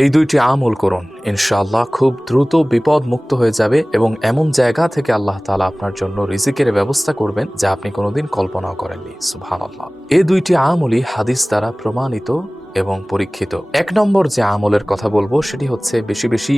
এই দুইটি আমল করুন। ইনশাআল্লাহ খুব দ্রুত বিপদ মুক্ত হয়ে যাবে এবং এমন জায়গা থেকে আল্লাহ তাআলা আপনার জন্য রিজিকের ব্যবস্থা করবেন যা আপনি কোনোদিন কল্পনাও করেননি। সুবহানাল্লাহ। এই দুইটি আমলই হাদিস দ্বারা প্রমাণিত এবং পরীক্ষিত। এক নম্বর যে আমলের কথা বলব সেটি হচ্ছে বেশি বেশি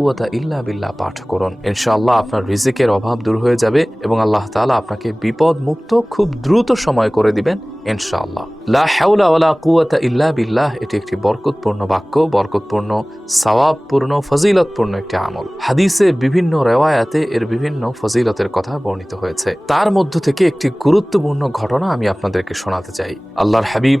ইল্লা বিল্লাহ পাঠ করুন। ইনশাআল্লাহ আপনার রিজিকের অভাব দূর হয়ে যাবে এবং আল্লাহ তালা আপনাকে বিপদ মুক্ত খুব দ্রুত সময় করে দিবেন ইনশাআল্লাহ। লা হাওলা ওয়ালা কুওয়াতা ইল্লা বিল্লাহ, এটি একটি বরকতপূর্ণ বাক্য, বরকতপূর্ণ, সওয়াবপূর্ণ, ফজিলতপূর্ণ একটি আমল। হাদিসে বিভিন্ন রেওয়ায়াতে এর বিভিন্ন ফজিলতের কথা বর্ণিত হয়েছে। তার মধ্য থেকে একটি গুরুত্বপূর্ণ ঘটনা আমি আপনাদেরকে শোনাতে চাই। আল্লাহর হাবিব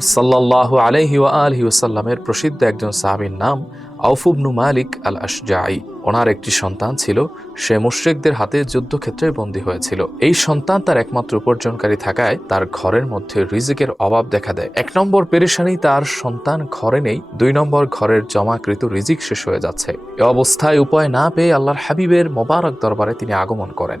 সাল্লাল্লাহু আলাইহি ওয়া আলিহি ওয়াসাল্লামের প্রসিদ্ধ একজন সাহাবীর নাম আউফুবনু মালিক আল আশজাই ওনার একটি সন্তান ছিল, সে মুশ্রিকদের হাতে যুদ্ধক্ষেত্রে বন্দী হয়েছিল। এই সন্তান তার একমাত্র উপার্জনকারী থাকায় তার ঘরের মধ্যে রিজিকের অভাব দেখা দেয়। এক নম্বর পেরেশানি তার সন্তান ঘরে নেই, দুই নম্বর ঘরের জমাকৃত রিজিক শেষ হয়ে যাচ্ছে। এ অবস্থায় উপায় না পেয়ে আল্লাহর হাবিবের মোবারক দরবারে তিনি আগমন করেন।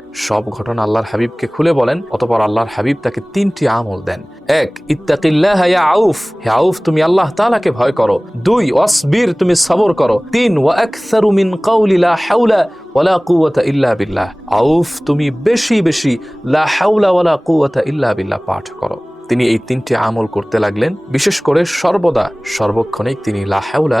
সব ঘটনা আল্লাহর হাবিবকে খুলে বলেন, অতপর আল্লাহর হাবিব তাকে তিনটি আমল দেন। এক, ইত্তাকিল্লাহ আউফ, হে আউফ, তুমি আল্লাহ তালাকে ভয় করো। দুই অসবির তুমি সবর করো। তিন, ওয়া আকসারু মিন কাউলি লা হাওলা ওয়ালা কুয়াতা ইল্লা বিল্লাহ। আউফ, তুমি বেশি বেশি লা হাউলা ওয়ালা কুয়াতা ইল্লা বিল্লাহ পাঠ করো। তিনি এই তিনটি আমল করতে লাগলেন। বিশেষ করে সর্বদা সর্বক্ষণিক তিনি লা হাওলা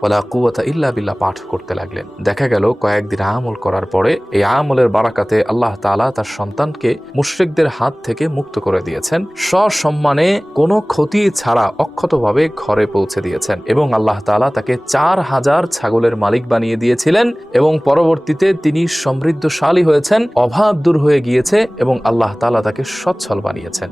ওয়ালা কুওয়াতা ইল্লা বিল্লাহ পাঠ করতে লাগলেন। দেখা গেল কয়েকদিন আমল করার পরে এই আমলের বারাকাতে আল্লাহ তাআলা তার সন্তানকে মুশরিকদের হাত থেকে মুক্ত করে দিয়েছেন। সসম্মানে কোনো ক্ষতি ছাড়া অক্ষতভাবে ঘরে পৌঁছে দিয়েছেন এবং আল্লাহ তাআলা তাকে চার হাজার ছাগলের মালিক বানিয়ে দিয়েছিলেন এবং পরবর্তীতে তিনি সমৃদ্ধশালী হয়েছেন, অভাব দূর হয়ে গিয়েছে এবং আল্লাহ তাআলা তাকে সচ্ছল বানিয়েছেন।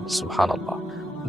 সুবহানাল্লাহ।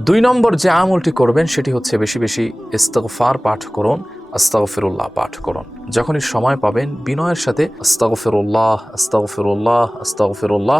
দুই নম্বর যে আমলটি করবেন, সেটি হচ্ছে বেশি বেশি ইস্তফার পাঠ করুন, আস্তাগফিরুল্লাহ পাঠ করুন। যখনই সময় পাবেন, বিনয়ের সাথে আস্তাগফিরুল্লাহ আস্তাগফিরুল্লাহ আস্তাগফিরুল্লাহ,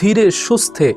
ধীরে সুস্থে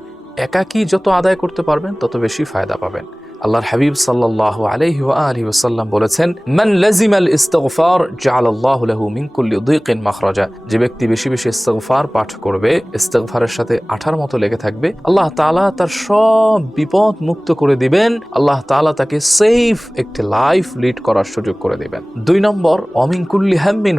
একাকী যত আদায় করতে পারবেন, তত বেশি ফায়দা পাবেন। আল্লাহর হাবিব সাল্লাল্লাহু আলাইহি ওয়া আলিহি ওয়াসাল্লাম বলেছেন, মান লাজিমাল ইস্তিগফার জাআলাল্লাহু লাহু মিন কুল্লি দিকিন মাখরাজা। যে ব্যক্তি বেশি বেশি ইস্তিগফার পাঠ করবে, ইস্তিগফারের সাথে আঠার মতো লেগে থাকবে, আল্লাহ তাআলা তার সব বিপদ মুক্ত করে দিবেন, আল্লাহ তাআলা তাকে সেফ একটি লাইফ লিড করার সুযোগ করে দিবেন। দুই নম্বর অমিন কুল্লি হাম্মিন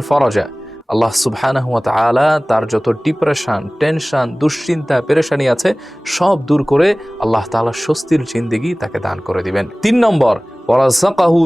ফরাজা। আল্লাহ সুবহানাহু ওয়া তাআলা তার যত ডিপ্রেশন টেনশন দুশ্চিন্তা, পেরেশানি আছে, সব দূর করে আল্লাহ তাআলা স্বস্তির জিন্দেগি তাকে দান করে দিবেন। তিন নম্বর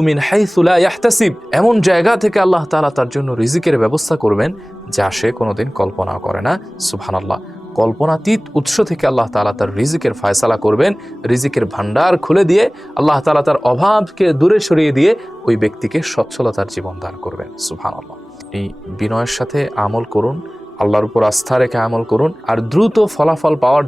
মিন হাইসু লা ইয়াহতাসিব। এমন জায়গা থেকে আল্লাহ তাআলা তার জন্য রিজিকের ব্যবস্থা করবেন যা সে কোনোদিন কল্পনাও করে না। সুবহানাল্লাহ। কল্পনাতীত উৎস থেকে আল্লাহ তাআলা তার রিজিকের ফয়সালা করবেন। রিজিকের ভান্ডার খুলে দিয়ে আল্লাহ তাআলা তার অভাবকে দূরে সরিয়ে দিয়ে ওই ব্যক্তিকে সচ্ছলতার জীবন দান করবেন। সুবহানাল্লাহ। আপনি বিনয়ের সাথে আমল করুন, আল্লাহর উপর আস্থা রেখে আমল করুন, আর দ্রুত ফলাফল পাওয়ার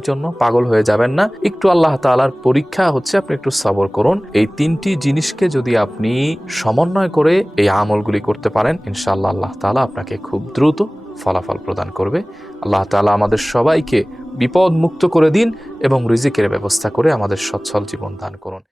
জন্য পাগল হয়ে যাবেন না। একটু আল্লাহ তাআলার পরীক্ষা হচ্ছে আপনি একটু সবর করুন। এই তিনটি জিনিসকে যদি আপনি সমন্বয় করে এই আমলগুলি করতে পারেন, ইনশাআল্লাহ আল্লাহ তাআলা আপনাকে খুব দ্রুত ফলাফল প্রদান করবে। আল্লাহ তাআলা আমাদের সবাইকে বিপদ মুক্ত করে দিন এবং রিজিকের ব্যবস্থা করে আমাদের সচ্ছল জীবন দান করুন।